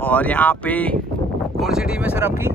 और यहाँ पे कौन सी टीम है सर आपकी?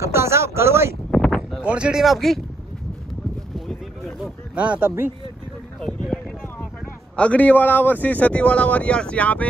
कप्तान साहब कड़ो भाई। कौन सी टीम है आपकी? ना, तब भी। अगड़ी वाला वर्सी सती वाला वॉरियर्स यहाँ पे।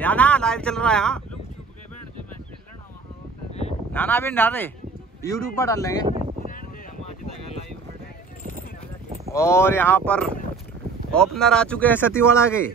यहाँ ना लाइव चल रहा है यहाँ ना ना, अभी नहीं डाल रहे। यूट्यूब पर डाल लेंगे। और यहाँ पर ओपनर आ चुके हैं सतीवाड़ा के।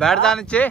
बैठ जा नीचे।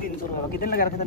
तीन सौ रुपया। कितने लगा रखे थे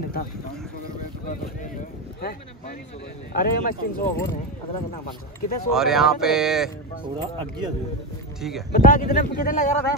अरे मैं तीन सौ और है। अगला कितना पाँच सौ कितने सौ और यहाँ पे थोड़ा आगे ठीक है। बता कितने कितने लगा रहा था?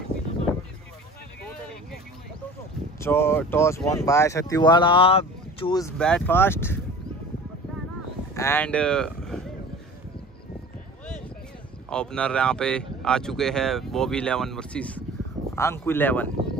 Toss won by Satiwada. Choose bat fast. And opener यहाँ पे आ चुके हैं Bobby eleven versus Anku eleven.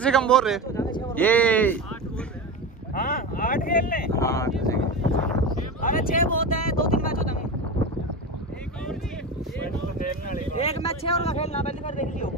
से कम बोल रहे। ये हाँ आठ खेलने हाँ। ठीक अरे छह बहुत है दो तीन मैच होता है एक मैच छह और का खेलना पहली बार देख लियो।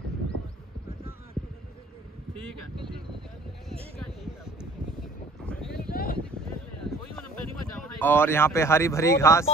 और यहाँ पे हरी भरी घास।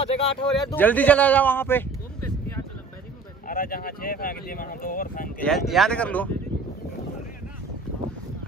जल्दी चला जाओ वहाँ पे। अरे जहाँ छह फेंक दिए वहाँ दो और फेंक याद कर लो।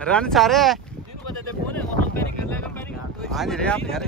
रन सारे है। जी आप यार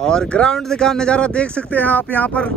और ग्राउंड का नज़ारा देख सकते हैं आप यहाँ पर।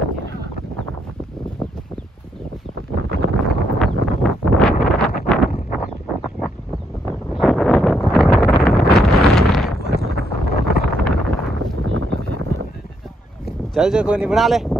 चल चल कोई नहीं बना ले।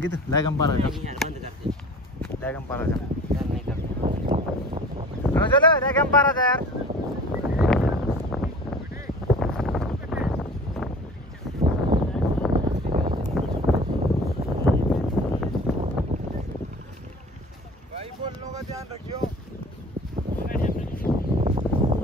चल अंकित लैग अंपायर आ जा बंद कर दे लैग अंपायर आ जा नहीं कर चलो चलो लैग अंपायर आ जा यार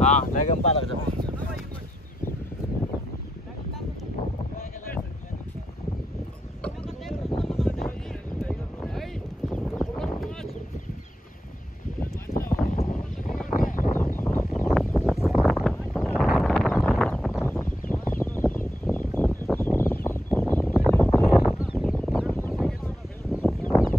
हाँ लैग अंपायर आ जा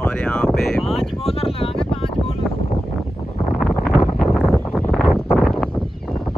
और यहाँ पे पाँच बॉलर लगाएँगे पाँच बॉलर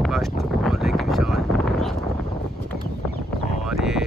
फ़र्स्ट बॉल की विशाल और ये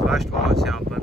फ़र्स्ट बॉल यहाँ पर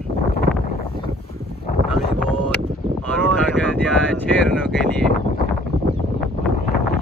अगली बॉल और उठा कर दिया है छह रनों के लिए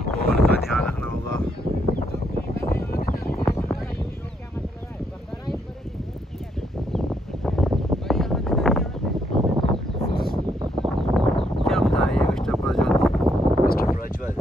बॉल का ध्यान रखना होगा क्या बता रही है मिस्टर प्रज्वल मिस्टर प्रज्वल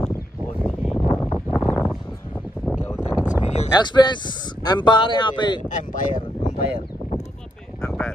क्या होता है एक्सपीरियंस एक्सपीरियंस एम्पायर है यहाँ पे। एम्पायर एम्पायर एम्पायर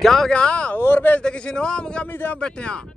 क्या हो गया? और भेज दे किसी ने। हम क्या है बैठे हैं?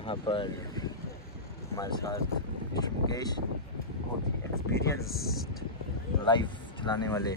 यहाँ पर हमारे साथ मुकेश बहुत ही एक्सपीरियंस्ड लाइफ चलाने वाले,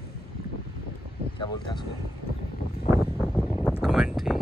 क्या बोलते हैं उसको? कमेंट्री।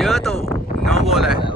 ये तो नो बोला है।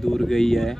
दूर गई है। है। हैं?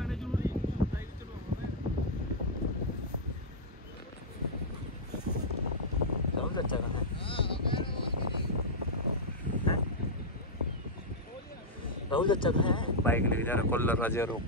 कहाँ है? बाइक लेके जा रहा कॉलर राजा रो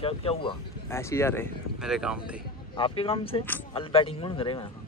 क्या क्या हुआ? ऐसे जा रहे मेरे काम थे। आपके काम से? अल बैटिंग कौन करेगा यहाँ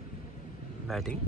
बैटिंग?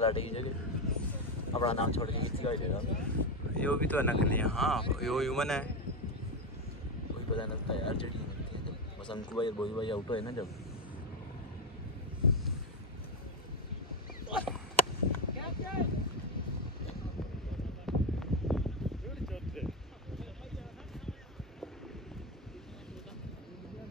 बैटिंग की जगह। अपना नाम छोड़ के किसी का ही देगा यो भी तो है नकली हाँ यो ह्यूमन है कोई पता नहीं लगता यार चिड़िया मिलती और भाई आउट हुए ना जब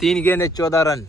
तीन गेंद चौदह रन।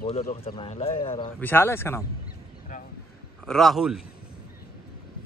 बॉलर तो खतरनाक है यार। विशाल है इसका नाम? राहुल।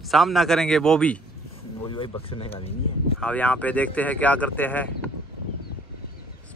सामना करेंगे बॉबी। भाई बक्सने का नहीं है। अब यहाँ पे देखते हैं क्या करते हैं।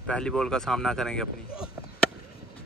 पहली बॉल का सामना करेंगे अपनी।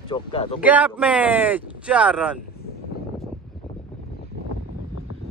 चौका तो गैप में चार रन।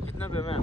कितना पे मैं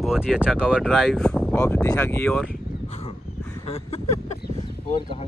बहुत ही अच्छा कवर ड्राइव ऑफ़ दिशा की ओर। और कहाँ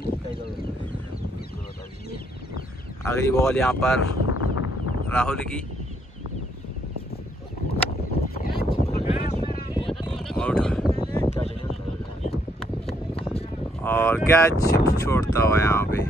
अगली बॉल यहाँ पर राहुल की। आउट और कैच छोड़ता हुआ यहाँ पे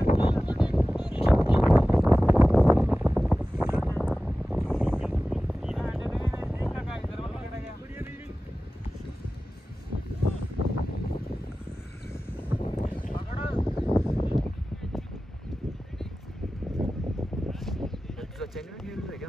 दूसरा चेंज में खेल रहे क्या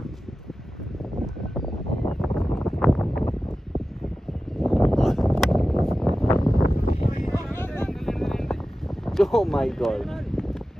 ओह माय गॉड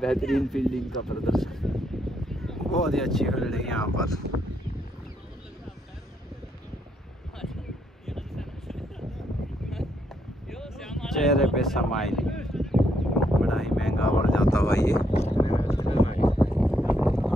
बेहतरीन फील्डिंग का प्रदर्शन। बहुत ही अच्छी फील्डिंग यहाँ पर। चेहरे पे समाइल बड़ा ही महँगा पड़ जाता हुआ ये।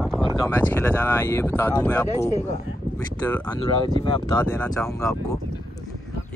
ओवर का मैच खेला जाना है ये बता दूँ मैं आपको। मिस्टर अनुराग जी मैं बता देना चाहूँगा आपको।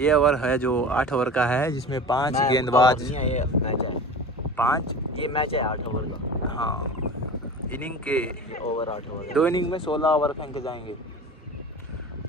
ये ओवर है जो आठ ओवर का है जिसमें पाँच गेंदबाज पाँच ये मैच है आठ ओवर का। हाँ इनिंग के ओवर आठ ओवर दो इनिंग में सोलह ओवर फेंके जाएँगे।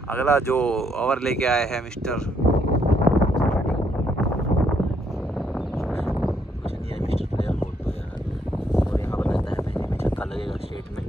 अगला जो ओवर लेके आए हैं मिस्टर। कुछ नहीं है मिस्टर प्लेयर बोल दो यार। और यहाँ पर रहता है लगेगा स्टेट में।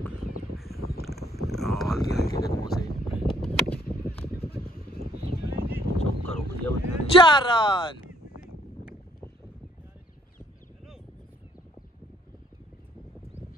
चार रन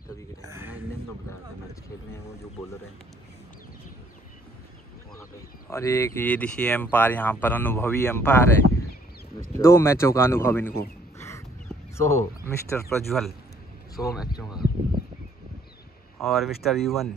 तभी के टाइम में इन्हें तो बताया था मैच खेलने वो जो बॉलर है वहाँ पे और एक ये देखिए एम्पायर यहाँ पर अनुभवी एम्पायर है। दो मैचों का अनुभव इनको। सो। मिस्टर प्रज्वल। सो मैचों का। और मिस्टर युवन।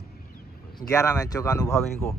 ग्यारह मैचों का अनुभव इनको।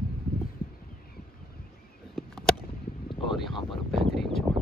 और यहाँ पर बेहतरीन शॉट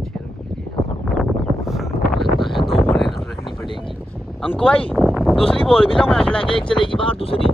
लगता है दो बॉलें रखनी पड़ेगी। अंकु भाई दूसरी बॉल भी लाऊँगा चला के एक चलेगी बाहर दूसरी।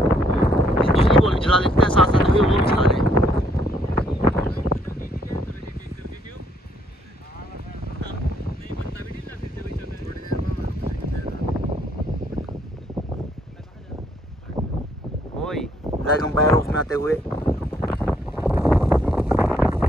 दूसरी बॉल भी चला लेते हैं साथ साथ भी चला लें ब्लैक ऑफ़ में आते हुए।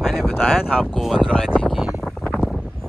मैंने बताया था आपको अनुराग जी की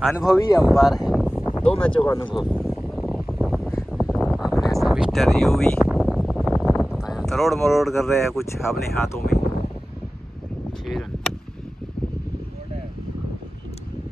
अनुभवी एम्पायर है। दो मैचों का अनुभव। आपने ऐसा मिस्टर यूवी तरोड़ मरोड़ कर रहे हैं कुछ अपने हाथों में।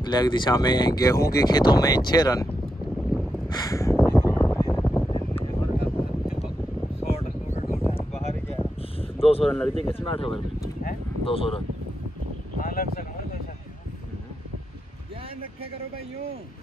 ब्लैक दिशा में गेहूँ के खेतों में छः रन। दो सौ रन लग जाएँगे इसमें आठ ओवर में दो सौ रन।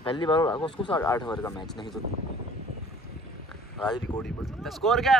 पहली बार हो उसको आठ ओवर का मैच नहीं तो आज रिकॉर्ड ही बढ़ सकता स्कोर क्या?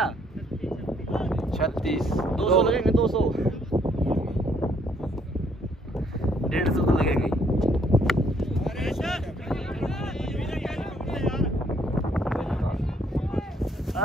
छत्तीस। दो सौ लगेंगे दो सौ। डेढ़ सौ तो लगेंगे।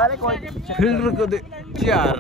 अरे कोई फील्डर को दे चार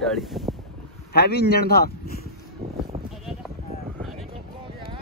हैवी इंजन था।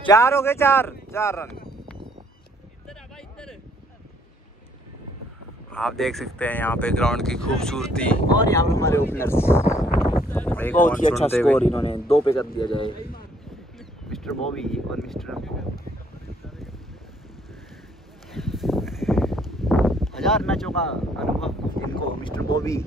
चार हो गए चार। चार रन आप देख सकते हैं यहाँ पे ग्राउंड की खूबसूरती। और यहाँ पे हमारे ओपनर्स बहुत ही अच्छा स्कोर इन्होंने। दो पे कर दिया जाए। मिस्टर बॉबी और मिस्टर हज़ार मैचों का अनुभव इनको मिस्टर बॉबी।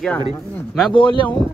क्या? मैं बोल रहा हूँ।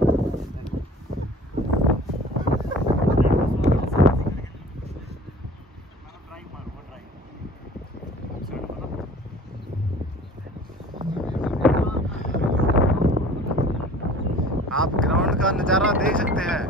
आप ग्राउंड का नज़ारा देख सकते हैं।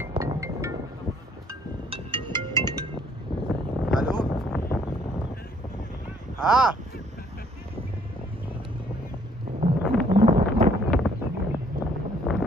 हेलो? हाँ?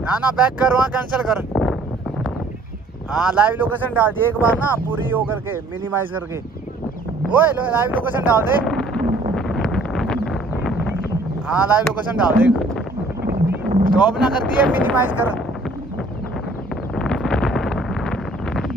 ना ना बैक कर, वहाँ कैंसिल कर। हाँ लाइव लोकेशन डाल दिए एक बार ना, पूरी हो करके मिनिमाइज करके। ओए लाइव लोकेशन डाल दे। हाँ लाइव लोकेशन डाल दे। जॉब ना कर दिए मिनिमाइज कर।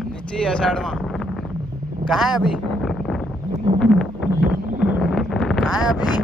नीचे है साइड में कहाँ है अभी? कहाँ है अभी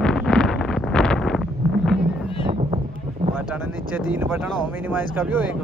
बटन नीचे तीन बटन हो मिनिमाइज का भी हो एक।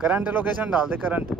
करंट लोकेशन डाल दे करंट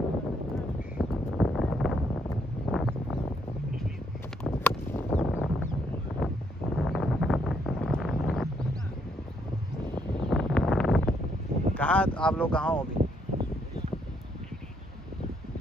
कहाँ आप लोग कहाँ हो अभी?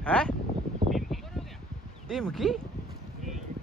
हैं? टीम की?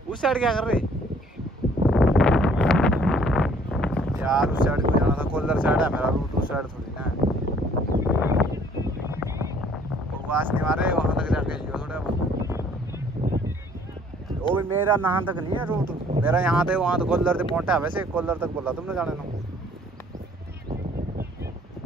उस साइड क्या कर रहे? यार उस साइड को जाना था कोल्लर साइड है मेरा रूट उस साइड थोड़ी ना बकवास नहीं मारे, वहाँ तक जाके जियो थोड़ा वो भी मेरा नहान तक नहीं है रूट मेरा यहाँ थे वहाँ तो कोल्लर से पहुँचा है वैसे कोल्लर तक बोला तुमने जाने ना।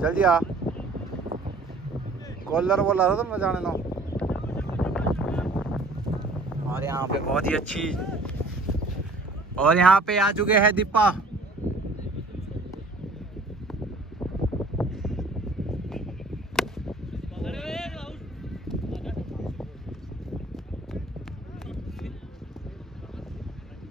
जल्दी आ। कॉलर बोला था तुमने जाने ना। और यहाँ पे बहुत ही अच्छी और यहाँ पे आ चुके हैं दीपा।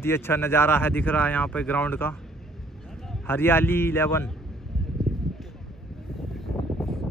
बहुत ही अच्छा नज़ारा है दिख रहा है यहाँ पे ग्राउंड का। हरियाली इलेवन।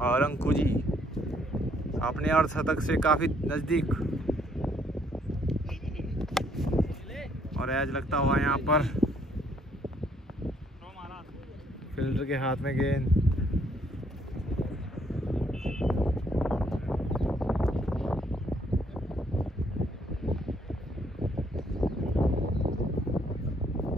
और अंकु जी, अपने अर्धशतक से काफ़ी नज़दीक। और एज लगता हुआ यहाँ पर। फील्डर के हाथ में गेंद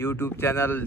यूट्यूब चैनल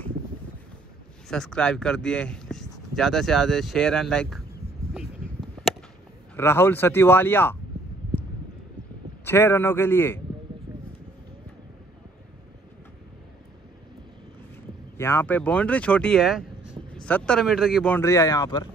सब्सक्राइब कर दिए। ज़्यादा से ज़्यादा share and like Rahul Satiwalia छः रनों के लिए। यहाँ पे बाउंड्री छोटी है। सत्तर मीटर की बाउंड्री है यहाँ पर।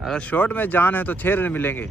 अगर शॉर्ट में जान है तो छः रन मिलेंगे।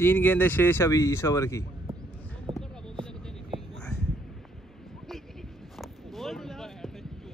तीन गेंदें, शेष अभी इस ओवर की।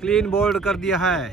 क्लीन बोल्ड कर दिया है।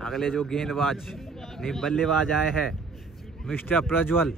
अगले जो गेंदबाज, नहीं, बल्लेबाज आए हैं, मिस्टर प्रज्वल।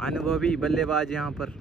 अनुभवी बल्लेबाज यहाँ पर।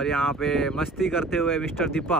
और यहाँ पे मस्ती करते हुए मिस्टर दीपा।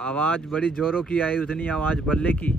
आवाज़ बड़ी जोरों की आई, उतनी आवाज़ बल्ले की।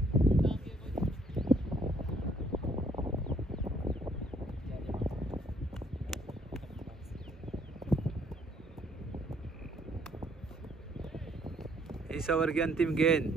इस ओवर की अंतिम गेंद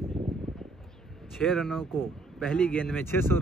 छः रनों को, पहली गेंद में छः सौ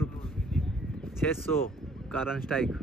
छः सौ का रन स्ट्राइक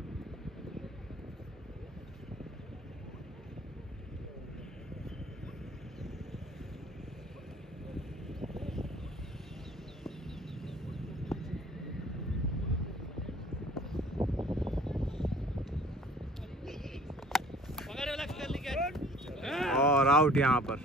और आउट यहाँ पर।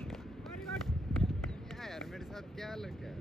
यार मेरे साथ क्या लग गया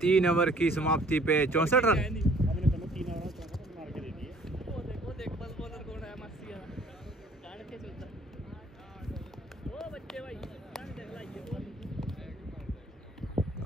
तीन ओवर की समाप्ति पे चौसठ रन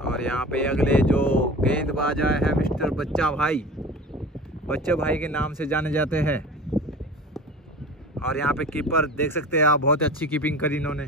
और यहाँ पे अगले जो गेंदबाज आए हैं मिस्टर बच्चा भाई, बच्चे भाई के नाम से जाने जाते हैं। और यहाँ पे कीपर देख सकते हैं आप, बहुत अच्छी कीपिंग करी इन्होंने।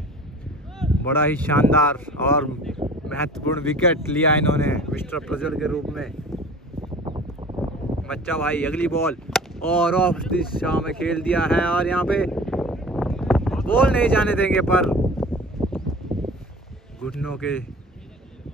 बड़ा ही शानदार और महत्वपूर्ण विकेट लिया इन्होंने मिस्टर प्रजल के रूप में। बच्चा भाई, अगली बॉल और ऑफ़ दिशा में खेल दिया है और यहाँ पे बॉल नहीं जाने देंगे, पर घुटनों के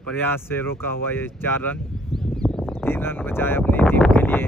प्रयास से रोका हुआ ये चार रन। रन बचाए अपनी टीम के लिए।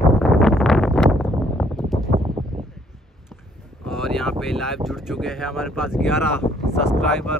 और यहाँ पे लाइव जुड़ चुके हैं हमारे पास 11 सब्सक्राइबर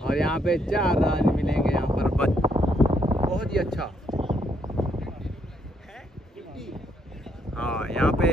और यहाँ पे चार रन मिलेंगे यहाँ पर बच बहुत ही अच्छा। हाँ यहाँ पे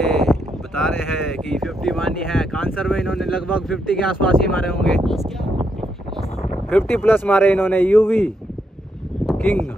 बता रहे हैं कि 50 मानी है कांसर में इन्होंने लगभग 50 के आसपास ही मारे होंगे। 50 प्लस मारे इन्होंने यूवी किंग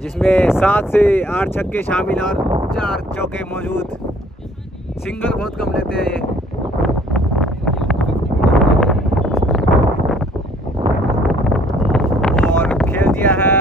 जिसमें सात से आठ छक्के शामिल और चार चौके मौजूद। सिंगल बहुत कम लेते हैं ये। और खेल दिया है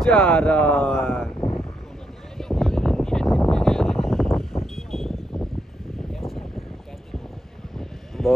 चार रन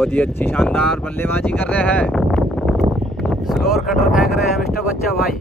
बहुत ही अच्छी शानदार बल्लेबाजी कर रहे हैं। स्लोअर कटर फेंक रहे हैं मिस्टर बच्चा भाई।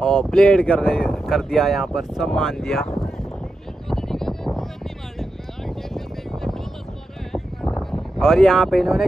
और प्लेड कर रहे, कर दिया यहाँ पर, सम्मान दिया। और यहाँ पे इन्होंने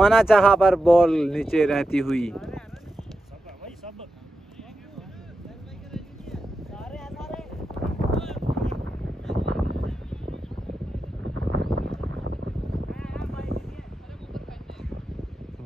घुमाना चाहा पर बॉल नीचे रहती हुई।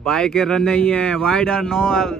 बाई के रन नहीं है वाइड नॉल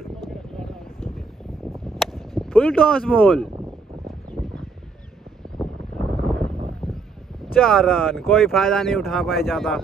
फुल टॉस बॉल चार रन, कोई फ़ायदा नहीं उठा पाए ज़्यादा।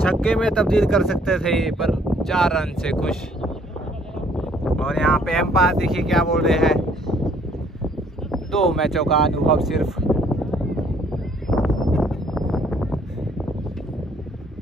छक्के में तब्दील कर सकते थे, पर चार रन से खुश। और यहाँ पे एम्पायर देखिए क्या बोल रहे हैं। दो मैचों का अनुभव सिर्फ़।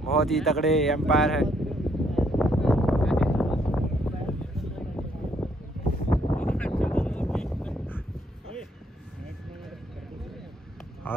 बहुत ही तगड़े एम्पायर है।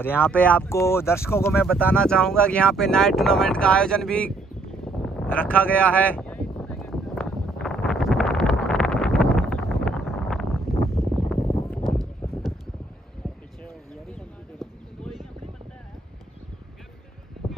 और यहाँ पे आपको दर्शकों को मैं बताना चाहूँगा कि यहाँ पे नाइट टूर्नामेंट का आयोजन भी रखा गया है।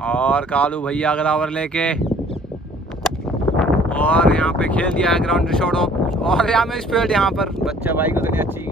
और कालू भैया अगला ओवर लेके। और यहाँ पे खेल दिया है ग्राउंड शॉट ऑफ़ और यहाँ में स्पीड यहाँ पर बच्चा भाई को इतनी अच्छी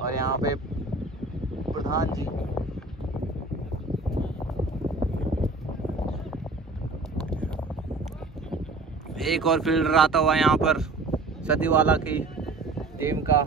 और यहाँ पे प्रधान जी एक और फील्डर आता हुआ यहाँ पर सतीवाला की टीम का।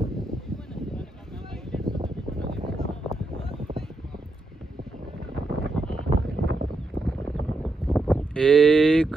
एक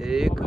एक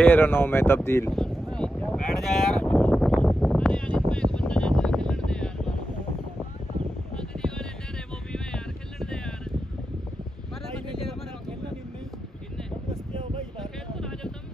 छह रनों में तब्दील। बैठ जा यार।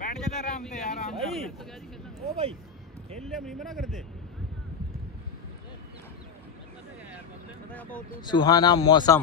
बैठ जा आराम से यार आराम से। ओ भाई खेल ले नहीं मना कर दे। सुहाना मौसम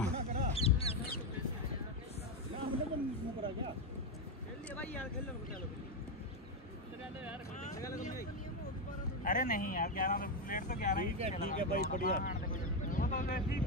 अरे नहीं यार ग्यारह तो प्लेट तो ग्यारह ठीक है ठीक है भाई बढ़िया वो तो ही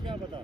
क्या बता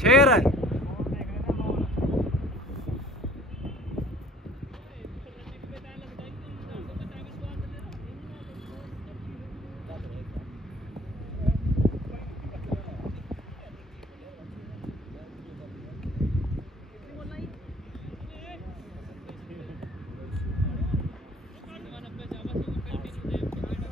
छह रन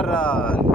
रन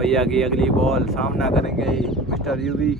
भैया की अगली बॉल सामना करेंगे मिस्टर यूवी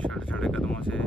छोटे छोटे कदमों से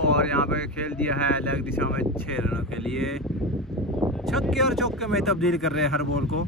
और यहाँ पे खेल दिया है लेग दिशा में छः रनों के लिए छक्के और चौके में तब्दील कर रहे हैं हर बॉल को।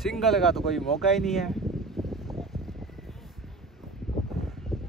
सिंगल का तो कोई मौका ही नहीं है।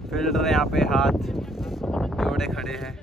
फील्डर यहाँ पे, हाथ जोड़े खड़े हैं।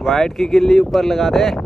वाइट की गिल्ली ऊपर लगा दे।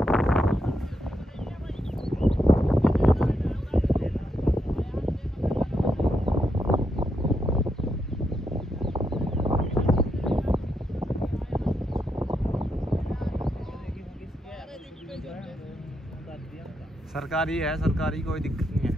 सरकारी है सरकारी कोई दिक्कत नहीं है।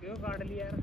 क्यों काट लिया यार?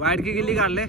वाइट की गिल्ली काट ले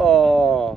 ओ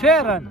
छह रन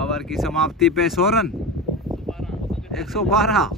ओवर की समाप्ति पे सौ रन? एक सौ बारह।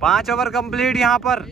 पाँच ओवर कंप्लीट यहाँ पर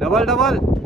डबल डबल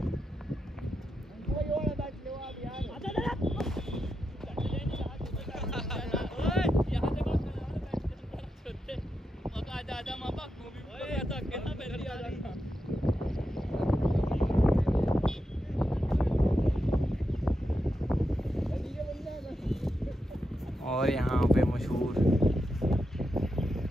और यहाँ पे मशहूर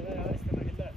लंबा बजेगा यार इस तरह खेलता है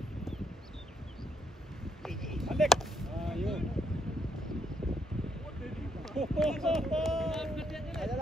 अलेक हाँ यो आजा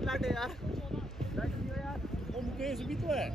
लाटे आजा वो मुकेश भी तो है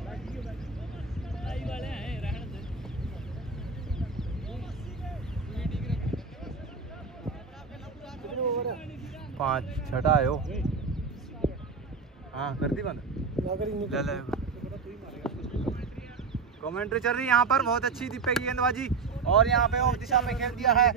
पाँच छठा वो हाँ कर दी बंद। ले ले। कमेंट्री चल रही है यहाँ पर बहुत अच्छी दीपे की गेंदबाजी। और यहाँ पे ऑफ़ दिशा में खेल दिया है।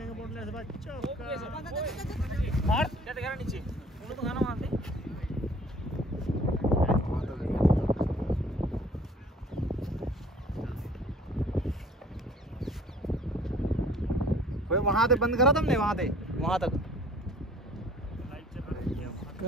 तो वहाँ से बंद करा तुमने वहाँ से वहाँ तक।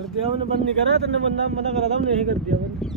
दिया हमने बंद नहीं करा तेने बंदा मना करा था नहीं कर दिया बंद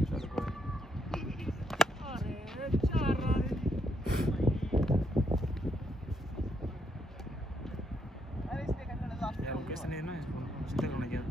यार वो किसने ना इसको सीधे करने गया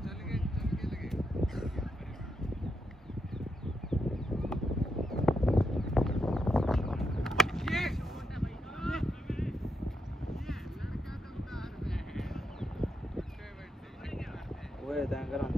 वो है करा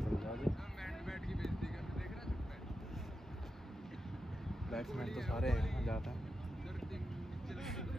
बैट्समैन तो सारे हैं जाता है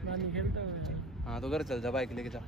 मैं नहीं खेलता मैं हाँ तो घर चल जा बाइक लेके जा।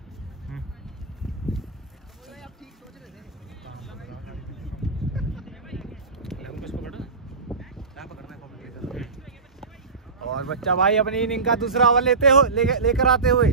और बच्चा भाई अपनी इनिंग का दूसरा ओवर लेते हो लेके- लेकर आते हुए।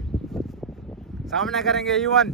सामने करेंगे युवन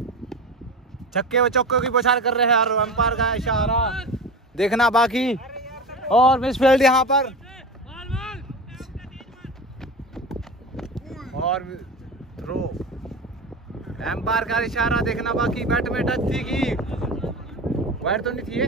छक्के व चौके की बौछार कर रहे हैं और अंपायर का इशारा। देखना बाकी। और मिसफील्ड यहाँ पर और थ्रो का इशारा देखना बाकी बैट में टच थी की? वायर तो नहीं थी ये।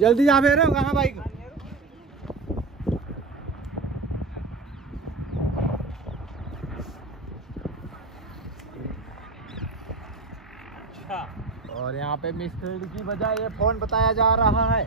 जल्दी जा फिर कहाँ बाइक? और यहाँ पे मिसफील्ड की बजाय ये फ़ोन बताया जा रहा है।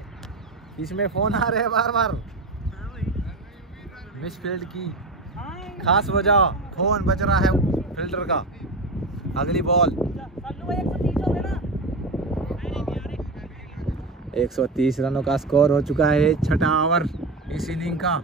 इसमें फ़ोन आ रहे हैं बार बार मिसफील्ड की खास वजह फ़ोन बज रहा है फील्डर का। अगली बॉल 130 रनों का स्कोर हो चुका है छठा ओवर इस इनिंग का।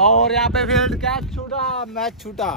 और यहाँ पे फ़ील्ड कैच छूटा मैच छूटा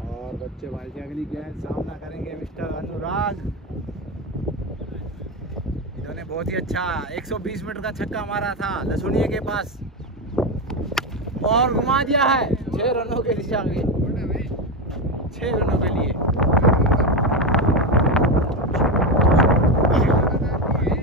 और की गेंद सामना करेंगे मिस्टर अनुराग। इन्होंने बहुत ही अच्छा 120 मीटर का छक्का मारा था लसुनिया के पास। और घुमा दिया है। छह रनों के दिशा में। छह रनों के लिए।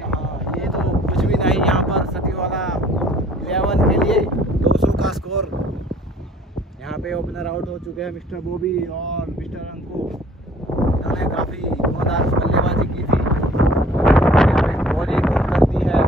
हाँ, तो कुछ भी नहीं यहाँ पर सतीवाला इलेवन के लिए 200 का स्कोर। यहाँ पे ओपनर आउट हो चुके हैं मिस्टर बॉबी और मिस्टर अंकु इन्होंने काफ़ी धुआंधार बल्लेबाजी की थी यहाँ पे बॉलिंग कर दी है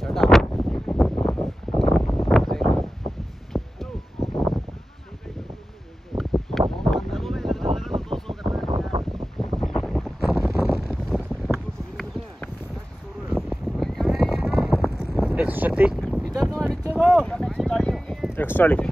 छठा एक सौ छत्तीस इधर नो नीचे को एक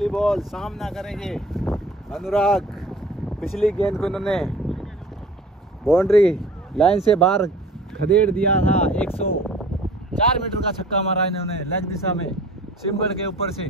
अगली बॉल सामना करेंगे। अनुराग, पिछली गेंद को इन्होंने बाउंड्री लाइन से बाहर खदेड़ दिया था 104 मीटर का छक्का मारा इन्होंने लेग दिशा में सिम्बल के ऊपर से।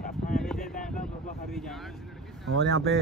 और यहाँ पे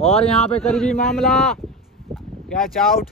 और यहाँ पे करीबी मामला। कैच आउट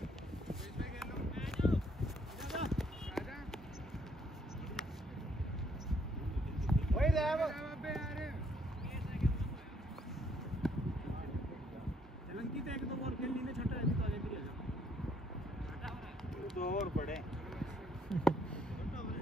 दो और बड़े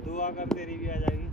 दुआ कर तेरी भी आ जाएगी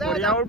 बढ़िया आउट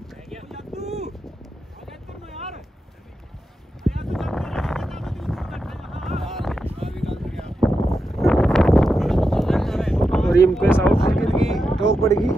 और ये मुकेश आउट अंकित की टोक पड़ेगी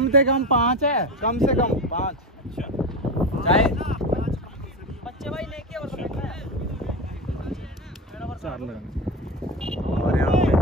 कम से कम पाँच है कम से कम पाँच चाहे बच्चे भाई लेके और बैठा है चार लगाने और यहाँ पे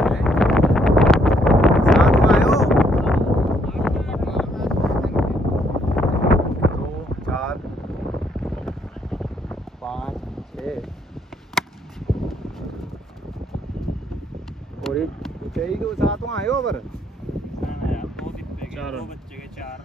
छः, सात में आयो दो चार पाँच छः और एक चाहिए कि वो सातवां आयो पर चार बच्चे के चार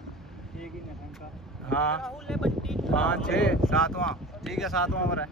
एक ही नहीं का हाँ राहुल ने बंटी पाँच छः सातवां ठीक है सातवां ओवर है।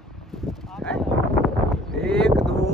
एक दो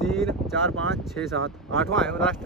तीन चार पाँच छः सात आठवां है लास्ट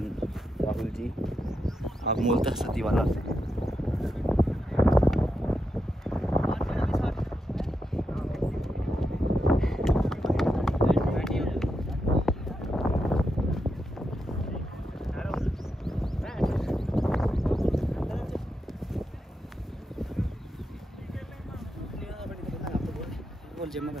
बोल जिम्मा में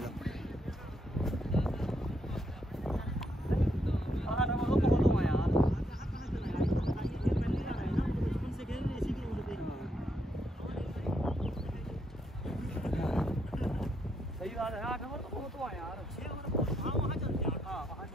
सही बात है आठ नंबर तो बहुत हुआ यार छह नंबर हाँ वहाँ चलते हैं हाँ वहाँ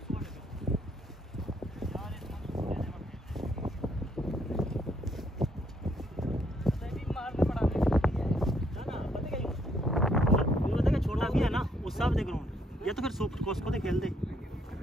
छोटा भी है ना उस हिसाब से ग्राउंड ये तो फिर सॉफ्ट कोर्स को दे खेल दे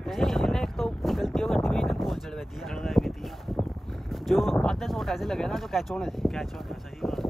नहीं इन्हें एक तो गलतियों कर दी इन्हें बॉल चढ़वा दिया चढ़ जाएगी थी जो आधे शॉट ऐसे लगे ना जो कैच होने थे कैच हो सही बात।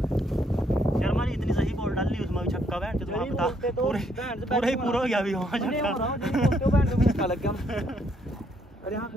शर्मा ने इतनी सही बॉल डाली उसमें भी छक्का बैठ तो नहीं पता तो पूरे पूरा ही पूरा हो गया अभी वहाँ छक्का। अरे हूँ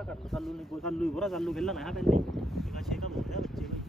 चालू ही पूरा चालू खेलना ना पहले इनका छह का बोल रहा है बच्चे भाई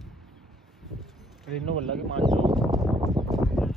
रिनो बोल के मान जो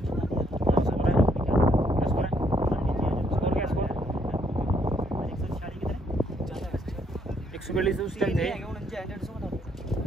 स्कोर है स्कोर है स्कोर क्या स्कोर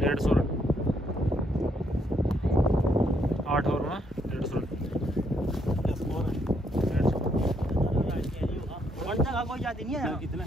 डेढ़ सौ रन आठ ओवर में डेढ़ सौ रन डेढ़ सौ कोई जाती नहीं है कितना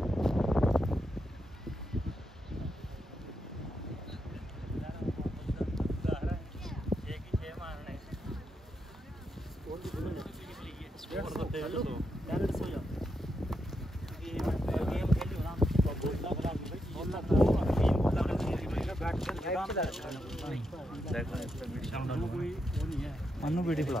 मन्नू बेटी पिला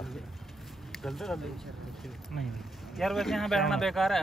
नहीं यार वैसे यहाँ बैठना बेकार है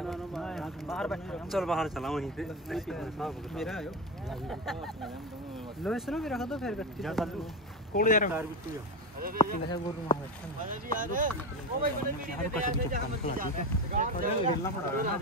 बाहर बैठा चल बाहर चला वहीं पे मेरा लो इसनो भी रख दो फिर जा चालू कोड़ यार खेलना पड़ेगा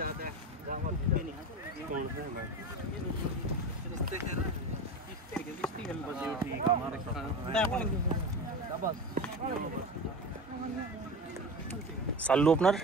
सालू ओपनर?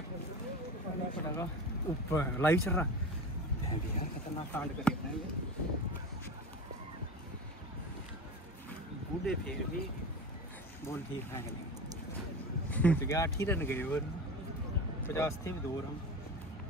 ऊपर लाइव चल रहा। है बूढ़े फिर भी बोल ठीक है। तो गया अठी रन गए और पचास थे भी दो रन।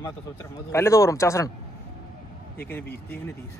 मैं तो सोच रहा हूँ पहले दो में पचास रन। एक ने बीस थी एक ने तीस।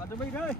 आदो भाई रे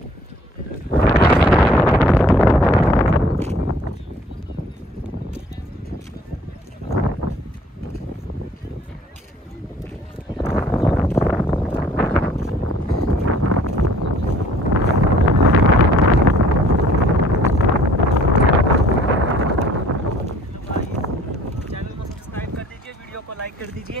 चैनल को सब्सक्राइब कर दीजिए वीडियो को लाइक कर दीजिए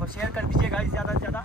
और शेयर कर दीजिए गाइस ज़्यादा से ज़्यादा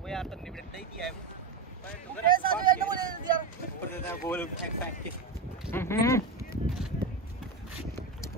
वो यार तन्ने बिड़ता ही दिया है फेंक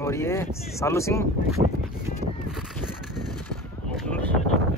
और ये सालू सिंह।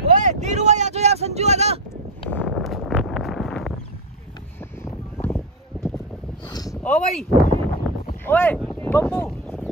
ओए आ जाओ यार, संजू आ जा। ओ भाई, ओए, बम्बू,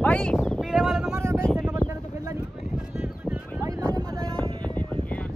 भाई पीले वाला नंबर है भाई सेकंड बंदे ने तो खेलना नहीं भाई मारे मज़ा यार भाई मारे मज़ा यार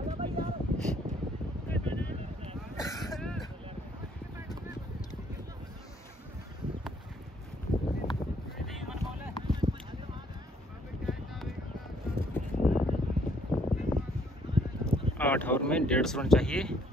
आजा भाई यार आठ ओवर में डेढ़ सौ चाहिए।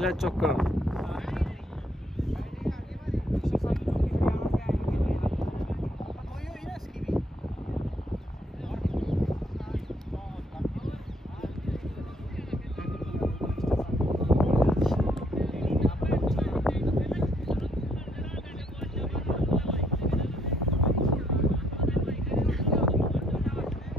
से पहला चौका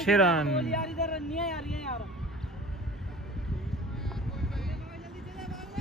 छः रन।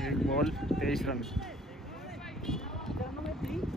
एक बॉल तेईस रन।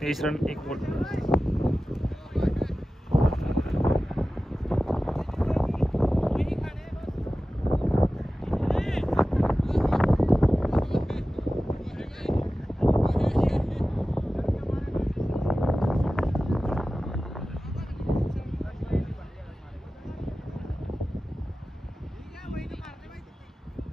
तेईस रन एक बॉल।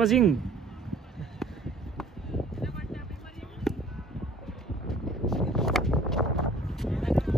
दीपा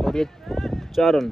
और ये चार रन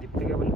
दीपा क्या बोले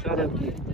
चार रन किए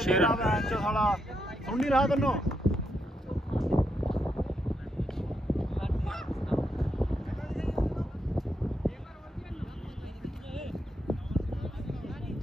छह रन सुन नहीं रहा तन्नो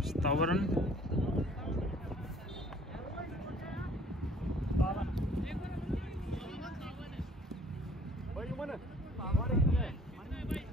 सतावन रन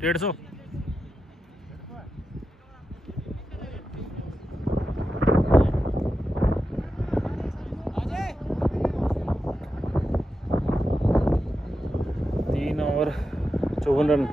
डेढ़ सौ तीन ओवर चौवन रन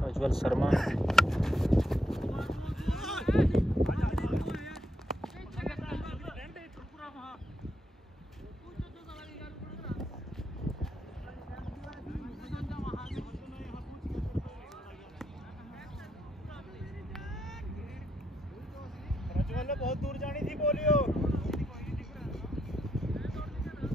प्रज्वल शर्मा।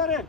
अंकित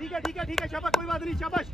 ठीक है ठीक है ठीक है शाबाश कोई बात नहीं शाबाश।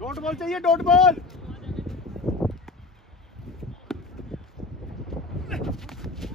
डोंट बॉल चाहिए डोंट बॉल।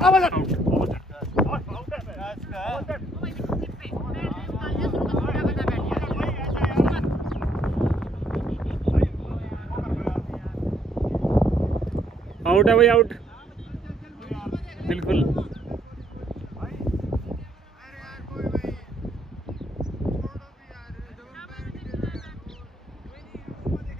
हाँ, आउट हाँ, है। भाई आउट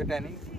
से टैनिंग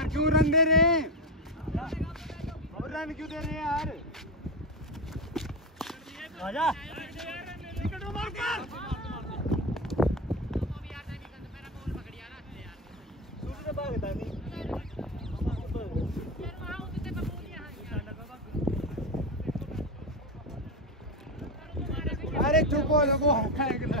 फेंक लो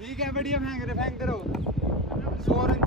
ठीक है बढ़िया फेंक रहे फेंकते रहो शोर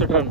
also done.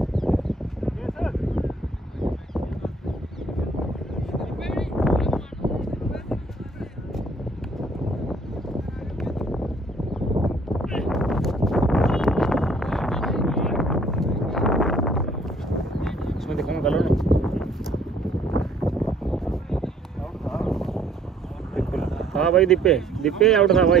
भाई दिप्पे दिप्पे आउट था भाई।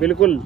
बिल्कुल।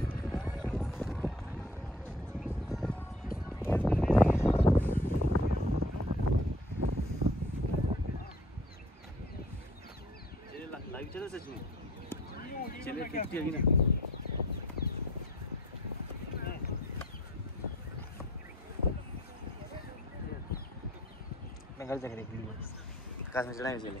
चढ़ाए चले।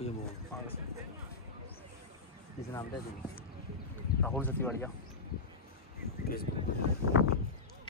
ये वो। नाम था जी राहुल सतीवाड़िया।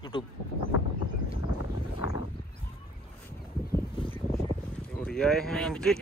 यूट्यूब और ये आए हैं अंकित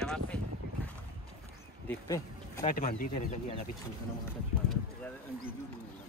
देख पे। काट मंदी करे लगी आजा पीछे। ना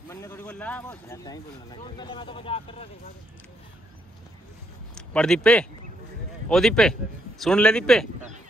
मैंने थोड़ी बोला बोलना लग। तो मज़ाक कर रहा पर दीपे ओ दीपे। सुन ले दीपे।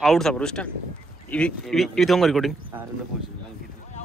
आउट था पर उस टाइम इवी रिकॉर्डिंग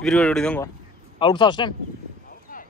इवी दूँगा आउट था उस टाइम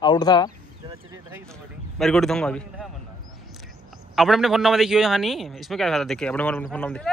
आउट था। तो मैं रिकॉर्डिंग दूँगा अभी। अपने अपने फ़ोन नंबर देखियो यहाँ नहीं। इसमें क्या फ़ायदा देखे? अपने अपने फ़ोन नंबर देख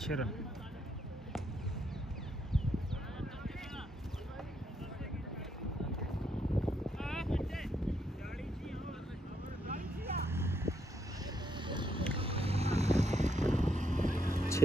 छः रन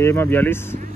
छः में